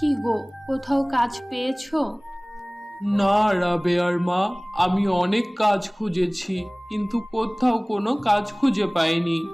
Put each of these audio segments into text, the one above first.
কি গো? কোথাও কাজ পেয়েছ? না রাবেয়ার মা আমি অনেক কাজ খুঁজেছি কিন্তু কোথাও কোনো কাজ খুঁজে পাইনি।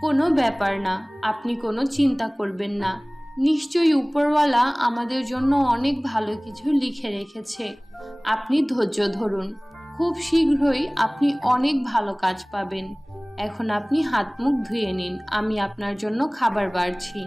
কোনো ব্যাপার না আপনি কোনো চিন্তা করবেন না। নিশ্চয়ই উপরওয়ালা আমাদের জন্য অনেক ভালো কিছু লিখে রেখেছে। আপনি ধৈর্য ধরুন। খুব শীঘ্রই আপনি অনেক ভালো কাজ পাবেন। এখন আপনি হাত মুখ ধুয়ে নিন আমি আপনার জন্য খাবার বাড়ছি।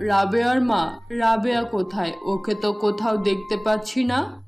রাবেয়ার মা, রাবেয়া কোথায়? ওকে তো কোথাও দেখতে পাচ্ছি না।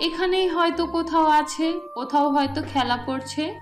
এখানেই হয়তো কোথাও আছে, কোথাও হয়তো খেলা করছে।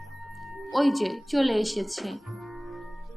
ওই যে, চলে এসেছে।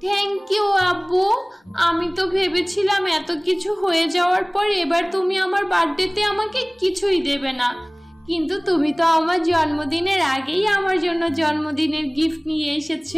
থ্যাংক ইউ আব্বু। আমি তো ভেবেছিলাম এত কিছু হয়ে যাওয়ার পর এবার তুমি আমার বার্থডেতে আমাকে কিছুই দেবে না। কিন্তু তুমি তো আমার জন্মদিনের আগেই আমার জন্য জন্মদিনের গিফট নিয়ে এসেছ।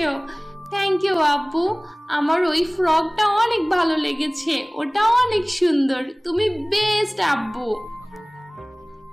থ্যাংক ইউ আব্বু। আমার ওই ফ্রকটা অনেক ভালো লেগেছে। ওটা অনেক সুন্দর। তুমি বেস্ট আব্বু।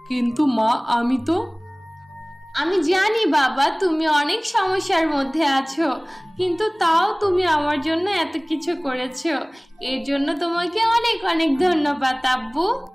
কিন্তু মা আমি তো আমি জানি বাবা তুমি অনেক সমস্যার মধ্যে আছো। কিন্তু তাও তুমি আমার জন্য এত কিছু করেছ। এর জন্য তোমাকে অনেক অনেক ধন্যবাদ আব্বু।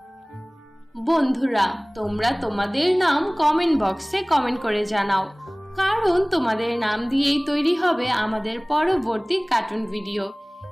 বন্ধুরা তোমরা তোমাদের নাম কমেন্ট বক্সে কমেন্ট করে জানাও। কারণ তোমাদের নাম দিয়েই তৈরি হবে আমাদের পরবর্তী কার্টুন ভিডিও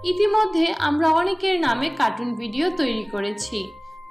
ইতিমধ্যে আমরা অনেকের নামে কার্টুন ভিডিও তৈরি করেছি।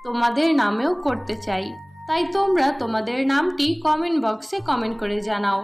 তোমাদের নামেও করতে চাই। তাই তোমরা তোমাদের নামটি কমেন্ট বক্সে কমেন্ট করে জানাও।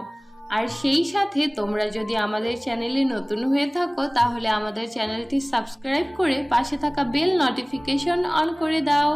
আর সেই সাথে তোমরা যদি আমাদের চ্যানেলে নতুন হয়ে থাকো, তাহলে আমাদের চ্যানেলটি সাবস্ক্রাইব করে পাশে থাকা বেল নোটিফিকেশন অন করে দাও।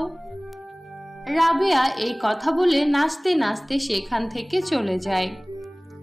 রাবেয়া এই কথা বলে নাচতে নাচতে সেখান থেকে চলে যায়।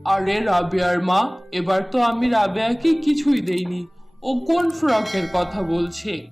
আরে রাবেয়ার মা, এবার তো আমি রাবেয়াকে কিছুই দেইনি। ও কোন ফ্রকের কথা বলছে?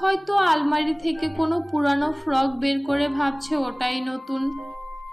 হয়তো আলমারি থেকে কোনো পুরানো ফ্রক বের করে ভাবছে ওটাই নতুন।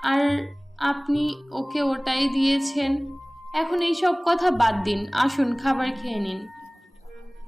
আর আপনি ওকে ওটাই দিয়েছেন। এখন এই সব কথা বাদ দিন, আসুন খাবার খেয়ে নিন।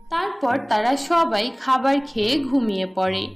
তারপর তারা সবাই খাবার খেয়ে ঘুমিয়ে পড়ে।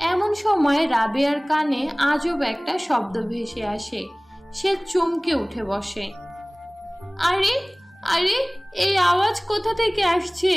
এমন সময় রাবেয়ার কানে আজব একটা শব্দ ভেসে আসে। সে চমকে উঠে বসে। আরে আরে, এই আওয়াজ কোথা থেকে আসছে?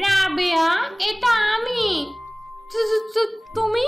রাবেয়া, এটা আমি। তুমি?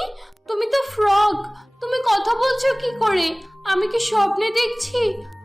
তুমি তো ফ্রগ। তুমি কথা বলছো কি করে? আমি কি স্বপ্নে দেখছি?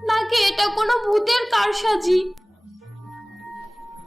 নাকি এটা কোনো ভূতের কারসাজি?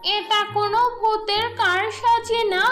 এটা কোনো ভূতের কারসাজি না।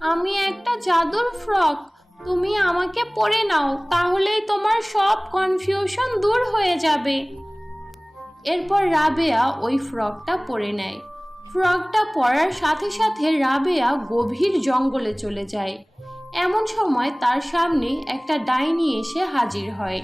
আমি একটা জাদুর ফ্রক তুমি আমাকে পরে নাও, তাহলেই তোমার সব কনফিউশন দূর হয়ে যাবে। এরপর রাবেয়া ওই ফ্রকটা পরে নেয়। ফ্রকটা পরার সাথে সাথে রাবেয়া গভীর জঙ্গলে চলে যায়। এমন সময় তার সামনে একটা ডাইনি এসে হাজির হয়।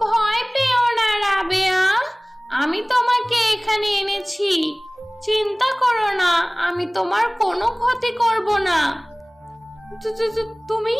ভয় পেও না রাবেয়া, আমি তোমাকে এখানে এনেছি। চিন্তা করো না, আমি তোমার কোনো ক্ষতি করব না। তুমি?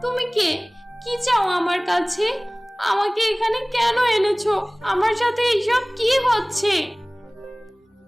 তুমি কে? কি চাও আমার কাছে? আমাকে এখানে কেন এনেছো? আমার সাথে এইসব কি হচ্ছে?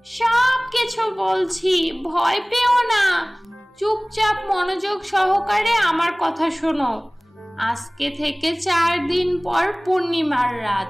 সব কিছু বলছি, ভয় পেও না। চুপচাপ মনোযোগ সহকারে আমার কথা শোনো। আজকে থেকে চার দিন পর পূর্ণিমার রাত।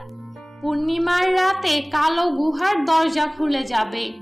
পূর্ণিমার রাতে কালো গুহার দরজা খুলে যাবে।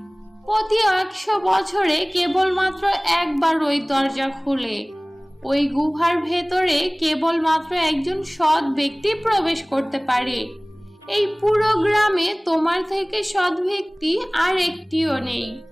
প্রতি একশো বছরে কেবলমাত্র একবার ওই দরজা খুলে। ওই গুহার ভেতরে কেবলমাত্র একজন সৎ ব্যক্তি প্রবেশ করতে পারে। এই পুরো গ্রামে তোমার থেকে সৎ ব্যক্তি আর একটিও নেই।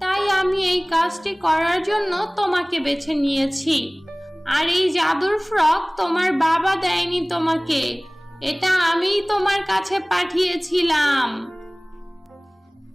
তাই আমি এই কাজটি করার জন্য তোমাকে বেছে নিয়েছি। আর এই জাদুর ফ্রক তোমার বাবা দেয়নি তোমাকে। এটা আমি তোমার কাছে পাঠিয়েছিলাম।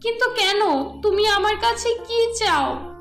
কিন্তু কেন? তুমি আমার কাছে কি চাও?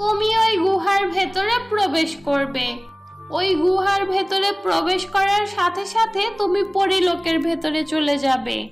তুমি ওই গুহার ভেতরে প্রবেশ করবে। ওই গুহার ভেতরে প্রবেশ করার সাথে সাথে তুমি পরিলোকের ভেতরে চলে যাবে।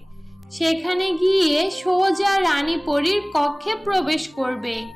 সেখানে গিয়ে সোজা রানী পরীর কক্ষে প্রবেশ করবে।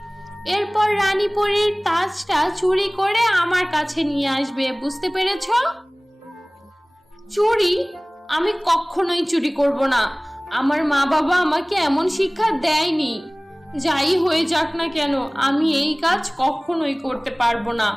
এরপর রানী পরীর তাজটা চুরি করে আমার কাছে নিয়ে আসবে, বুঝতে পেরেছ? চুরি? আমি কখনোই চুরি করব না। আমার মা বাবা আমাকে এমন শিক্ষা দেয়নি। যাই হয়ে যাক না কেন, আমি এই কাজ কখনোই করতে পারব না।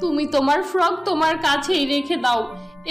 তুমি তোমার ফ্রক তোমার কাছেই রেখে দাও,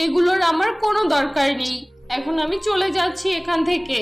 এগুলোর আমার কোনো দরকার নেই। এখন আমি চলে যাচ্ছি এখান থেকে।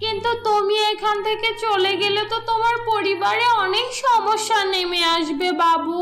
কিন্তু তুমি এখান থেকে চলে গেলে তো তোমার পরিবারে অনেক সমস্যা নেমে আসবে বাবু।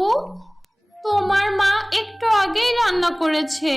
তোমার মা একটু আগেই রান্না করেছে।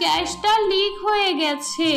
গ্যাসটা লিক হয়ে গেছে।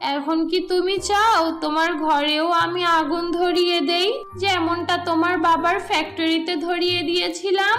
এখন কি তুমি চাও? তোমার ঘরেও আমি আগুন ধরিয়ে দেই, যেমনটা তোমার বাবার ফ্যাক্টরিতে ধরিয়ে দিয়েছিলাম?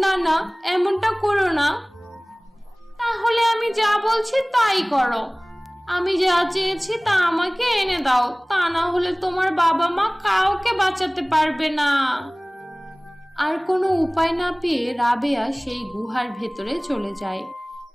না না, এমনটা করো না। তাহলে আমি যা বলছি তাই করো। আমি যা চেয়েছি তা আমাকে এনে দাও, তা না হলে তোমার বাবা মা কাউকে বাঁচাতে পারবে না। আর কোনো উপায় না পেয়ে রাবেয়া সেই গুহার ভেতরে চলে যায়।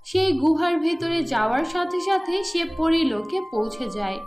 সেই গুহার ভেতরে যাওয়ার সাথে সাথে সে পরিলোকে পৌঁছে যায়।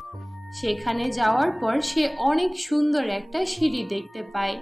সেখানে যাওয়ার পর সে অনেক সুন্দর একটা সিঁড়ি দেখতে পায়।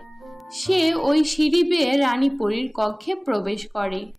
সে ওই সিঁড়ি বেয়ে রানী পরীর কক্ষে প্রবেশ করে।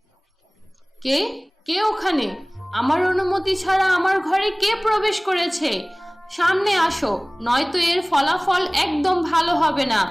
কে? কে ওখানে? আমার অনুমতি ছাড়া আমার ঘরে কে প্রবেশ করেছে? সামনে আসো, নয়তো এর ফলাফল একদম ভালো হবে না।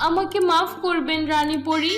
আমাকে মাফ করবেন রানী পরী।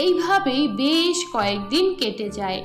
এইভাবেই বেশ কয়েকদিন কেটে যায়।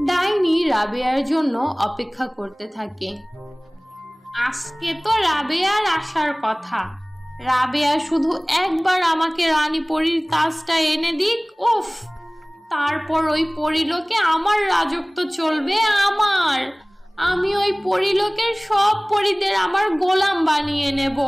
ডাইনি রাবেয়ার জন্য অপেক্ষা করতে থাকে। আজকে তো রাবেয়ার আসার কথা। রাবেয়া শুধু একবার আমাকে রানী পরীর তাজটা এনে দিক, উফ! তারপর ওই পরিলোকে আমার রাজত্ব চলবে আমার। আমি ওই পরিলোকের সব পরিদের আমার গোলাম বানিয়ে নেব।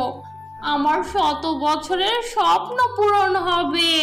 আমার শত বছরের স্বপ্ন পূরণ হবে।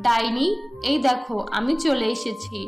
ডাইনি, এই দেখো, আমি চলে এসেছি।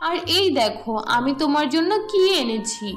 আর এই দেখো, আমি তোমার জন্য কি এনেছি?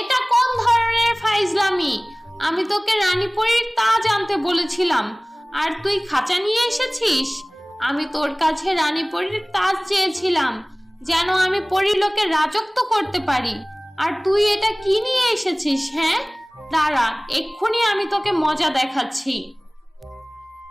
এটা কোন ধরনের ফাইজলামি? আমি তোকে রানীপুরীর তাজ আনতে বলেছিলাম। আর তুই খাঁচা নিয়ে এসেছিস? আমি তোর কাছে রানীপুরীর তাজ চেয়েছিলাম, যেন আমি পরিলোকে রাজত্ব করতে পারি। আর তুই এটা কি নিয়ে এসেছিস হ্যাঁ? দাঁড়া, এক্ষুনি আমি তোকে মজা দেখাচ্ছি।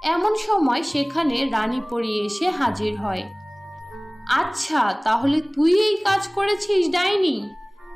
এমন সময় সেখানে রানী পরি এসে হাজির হয়। আচ্ছা তাহলে তুই এই কাজ করেছিস, ডাইনি?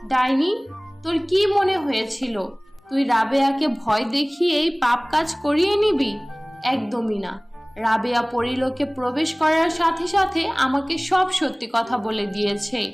ডাইনি, তোর কি মনে হয়েছিল? তুই রাবেয়াকে ভয় দেখিয়ে এই পাপ কাজ করিয়ে নিবি? একদমই না। রাবেয়া পরিলোকে প্রবেশ করার সাথে সাথে আমাকে সব সত্যি কথা বলে দিয়েছে।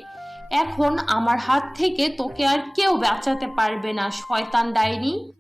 এখন আমার হাত থেকে তোকে আর কেউ বাঁচাতে পারবে না, শয়তান ডাইনি।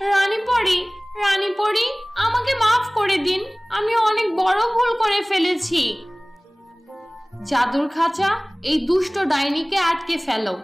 রানী পরি রানী পরি, আমাকে মাফ করে দিন। আমি অনেক বড় ভুল করে ফেলেছি। জাদুর খাঁচা এই দুষ্ট ডাইনিকে আটকে ফেলো।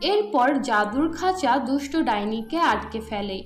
এরপর জাদুর খাঁচা দুষ্ট ডাইনিকে আটকে ফেলে।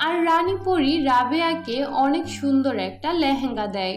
আর রানী পরি রাবেয়াকে অনেক সুন্দর একটা লেহেঙ্গা দেয়।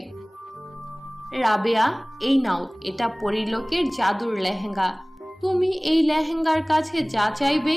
রাবেয়া, এই নাও, এটা পরিলোকের জাদুর লেহেঙ্গা। তুমি এই লেহেঙ্গার কাছে যা চাইবে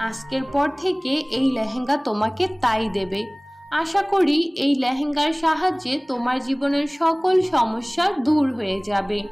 আজকের পর থেকে এই লেহেঙ্গা তোমাকে তাই দেবে। আশা করি এই লেহেঙ্গার সাহায্যে তোমার জীবনের সকল সমস্যা দূর হয়ে যাবে।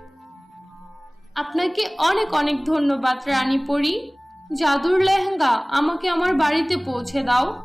আপনাকে অনেক অনেক ধন্যবাদ রানী পরি জাদুর লেহেঙ্গা আমাকে আমার বাড়িতে পৌঁছে দাও।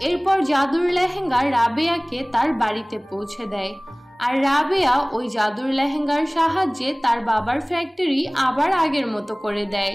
এরপর জাদুর লেহেঙ্গা রাবেয়াকে তার বাড়িতে পৌঁছে দেয়। আর রাবেয়া ওই জাদুর লেহেঙ্গার সাহায্যে তার বাবার ফ্যাক্টরি আবার আগের মতো করে দেয়।